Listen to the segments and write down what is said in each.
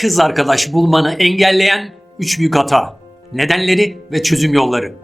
Kız arkadaş bulmanı engelleyen üç büyük hata. Nedenleri ve çözüm yolları.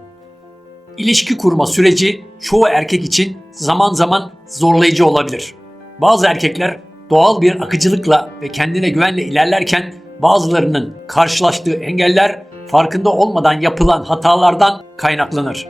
İlişki kurma süreci çoğu erkek için zaman zaman zorlayıcı olabilir. Bazı erkekler doğal bir akıcılıkla ve kendine güvenle ilerlerken bazılarının karşılaştığı engeller farkında olmadan yapılan hatalardan kaynaklanır.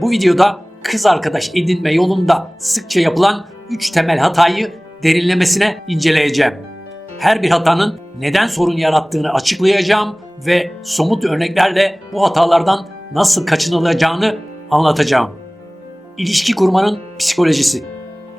Bu videoda kız arkadaş edinme yolunda sıkça yapılan 3 temel hatayı derinlemesine inceleyeceğim. Her bir hatanın neden sorun yarattığını açıklayacağım ve somut örneklerle bu hatalardan nasıl kaçınılacağını anlatacağım. İlişki kurmanın psikolojisi.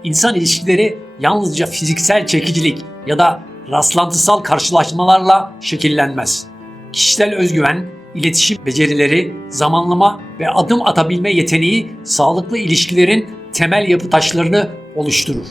İnsan ilişkileri yalnızca fiziksel çekicilik ya da rastlantısal karşılaşmalarla şekillenmez. Kişisel özgüven, iletişim becerileri, zamanlama ve adım atabilme yeteneği sağlıklı ilişkilerin temel yapı taşlarını oluşturur.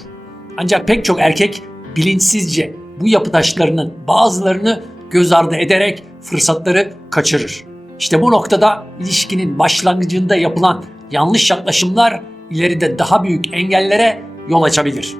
Ancak pek çok erkek bilinçsizce bu yapı taşlarının bazılarını göz ardı ederek fırsatları kaçırır. İşte bu noktada ilişkinin başlangıcında yapılan yanlış yaklaşımlar ileride daha büyük engellere yol açabilir.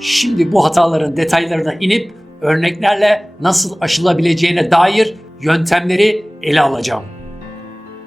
Şimdi bu hataların detaylarına inip örneklerle nasıl aşılabileceğine dair yöntemleri ele alacağım.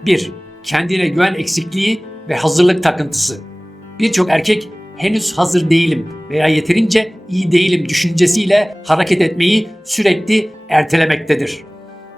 1. Kendine güven eksikliği ve hazırlık takıntısı. Birçok erkek henüz hazır değilim veya yeterince iyi değilim düşüncesiyle hareket etmeyi sürekli ertelemektedir.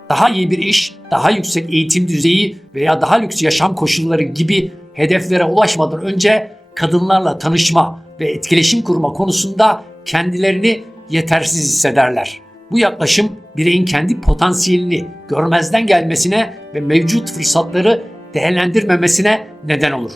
Daha iyi bir iş, daha yüksek eğitim düzeyi veya daha lüks yaşam koşulları gibi hedeflere ulaşmadan önce kadınlarla tanışma ve etkileşim kurma konusunda kendilerini yetersiz hissederler. Bu yaklaşım bireyin kendi potansiyelini görmezden gelmesine ve mevcut fırsatları değerlendirmemesine neden olur.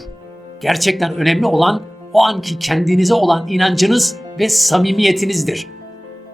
Gerçekten önemli olan o anki kendinize olan inancınız ve samimiyetinizdir.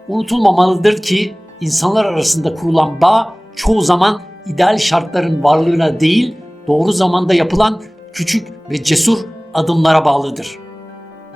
Unutulmamalıdır ki insanlar arasında kurulan bağ çoğu zaman ideal şartların varlığına değil, doğru zamanda yapılan küçük ve cesur adımlara bağlıdır.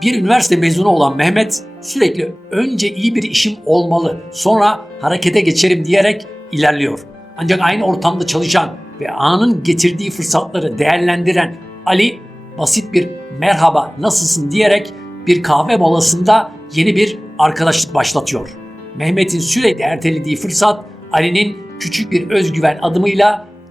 Bir üniversite mezunu olan Mehmet sürekli önce iyi bir işim olmalı, sonra harekete geçerim diyerek ilerliyor. Ancak aynı ortamda çalışan ve anın getirdiği fırsatları değerlendiren Ali basit bir merhaba nasılsın diyerek bir kahve molasında yeni bir arkadaşlık başlatıyor. Mehmet'in sürekli ertelediği fırsat Ali'nin küçük bir özgüven adımıyla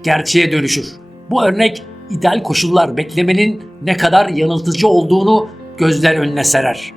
gerçeğe dönüşür. Bu örnek ideal koşullar beklemenin ne kadar yanıltıcı olduğunu gözler önüne serer.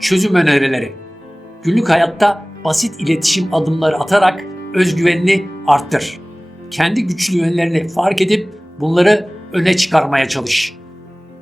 Çözüm önerileri Günlük hayatta basit iletişim adımları atarak özgüvenini arttır. Kendi güçlü yönlerini fark edip bunları öne çıkarmaya çalış.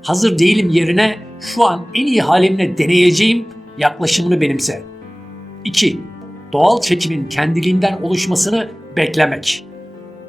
Hazır değilim yerine şu an en iyi halimle deneyeceğim yaklaşımını benimse. 2. Doğal çekimin kendiliğinden oluşmasını beklemek.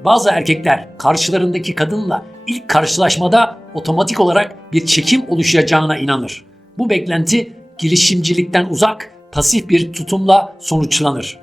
Bazı erkekler karşılarındaki kadınla ilk karşılaşmada otomatik olarak bir çekim oluşacağına inanır. Bu beklenti girişimcilikten uzak, pasif bir tutumla sonuçlanır.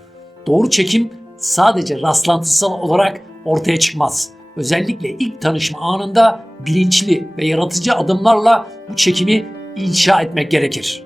Doğru çekim sadece rastlantısal olarak ortaya çıkmaz. Özellikle ilk tanışma anında bilinçli ve yaratıcı adımlarla bu çekimi inşa etmek gerekir.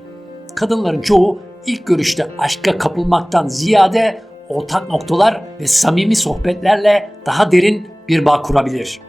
Kadınların çoğu ilk görüşte aşka kapılmaktan ziyade ortak noktalar ve samimi sohbetlerle daha derin bir bağ kurabilir.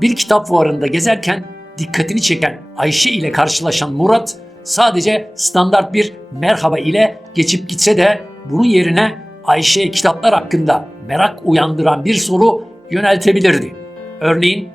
Bir kitap fuarında gezerken dikkatini çeken Ayşe ile karşılaşan Murat sadece standart bir merhaba ile geçip gitse de bunun yerine Ayşe'ye kitaplar hakkında merak uyandıran bir soru yöneltebilirdi. Örneğin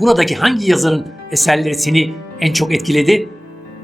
buradaki hangi yazarın eserleri seni en çok etkiledi?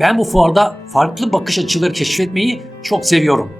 Ben bu fuarda farklı bakış açıları keşfetmeyi çok seviyorum.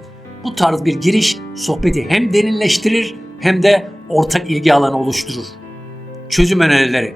Bu tarz bir giriş sohbeti hem derinleştirir hem de ortak ilgi alanı oluşturur. Çözüm önerileri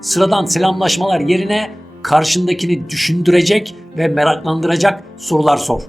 Sıradan selamlaşmalar yerine karşındakini düşündürecek ve meraklandıracak sorular sor.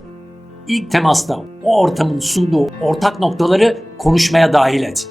İlk temasta o ortamın sunduğu ortak noktaları konuşmaya dahil et.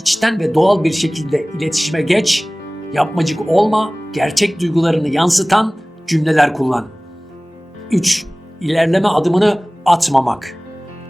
İçten ve doğal bir şekilde iletişime geç, yapmacık olma, gerçek duygularını yansıtan cümleler kullan. 3. İlerleme adımını atmamak.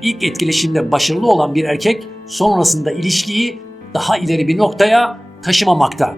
İlk etkileşimde başarılı olan bir erkek sonrasında ilişkiyi daha ileri bir noktaya taşımamakta.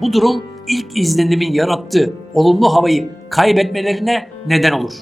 Bu durum ilk izlenimin yarattığı olumlu havayı kaybetmelerine neden olur.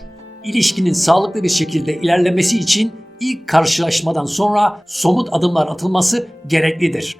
İlişkinin sağlıklı bir şekilde ilerlemesi için ilk karşılaşmadan sonra somut adımlar atılması gereklidir.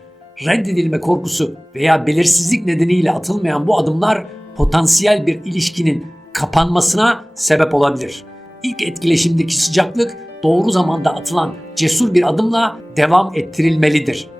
Reddedilme korkusu veya belirsizlik nedeniyle atılmayan bu adımlar potansiyel bir ilişkinin kapanmasına sebep olabilir. İlk etkileşimdeki sıcaklık doğru zamanda atılan cesur bir adımla devam ettirilmelidir.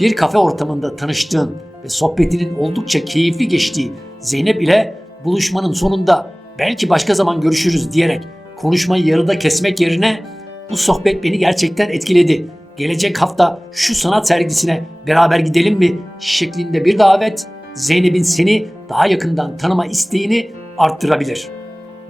Bir kafe ortamında tanıştığın ve sohbetinin oldukça keyifli geçtiği Zeynep ile buluşmanın sonunda belki başka zaman görüşürüz diyerek konuşmayı yarıda kesmek yerine bu sohbet beni gerçekten etkiledi. Gelecek hafta şu sanat sergisine beraber gidelim mi şeklinde bir davet Zeynep'in seni daha yakından tanıma isteğini arttırabilir.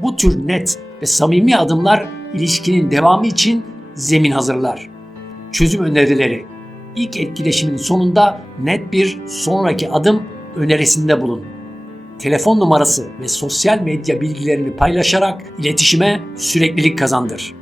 Bu tür net ve samimi adımlar ilişkinin devamı için zemin hazırlar. Çözüm önerileri İlk etkileşimin sonunda net bir sonraki adım önerisinde bulun. Telefon numarası ve sosyal medya bilgilerini paylaşarak iletişime süreklilik kazandır.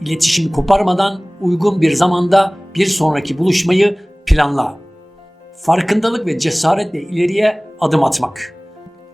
İletişimi koparmadan uygun bir zamanda bir sonraki buluşmayı planla. Farkındalık ve cesaretle ileriye adım atmak.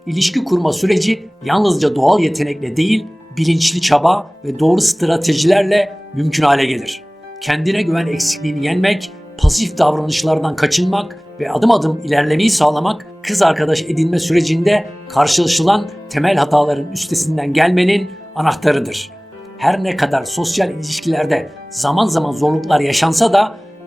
İlişki kurma süreci yalnızca doğal yetenekle değil, bilinçli çaba ve doğru stratejilerle mümkün hale gelir. Kendine güven eksikliğini yenmek, pasif davranışlardan kaçınmak ve adım adım ilerlemeyi sağlamak kız arkadaş edinme sürecinde karşılaşılan temel hataların üstesinden gelmenin anahtarıdır. Her ne kadar sosyal ilişkilerde zaman zaman zorluklar yaşansa da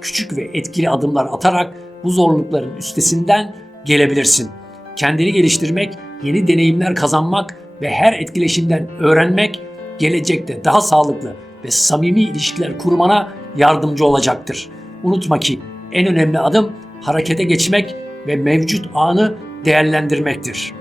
küçük ve etkili adımlar atarak bu zorlukların üstesinden gelebilirsin. Kendini geliştirmek, yeni deneyimler kazanmak ve her etkileşimden öğrenmek gelecekte daha sağlıklı ve samimi ilişkiler kurmana yardımcı olacaktır. Unutma ki en önemli adım harekete geçmek ve mevcut anı değerlendirmektir.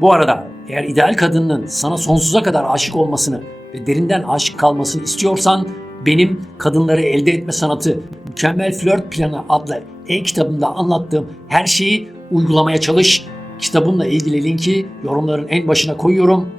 Bu arada eğer ideal kadının sana sonsuza kadar aşık olmasını ve derinden aşık kalmasını istiyorsan benim kadınları elde etme sanatı Mükemmel Flört Planı adlı e-kitabımda anlattığım her şeyi uygulamaya çalış. Kitabımla ilgili linki yorumların en başına koyuyorum.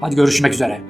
Hadi görüşmek üzere.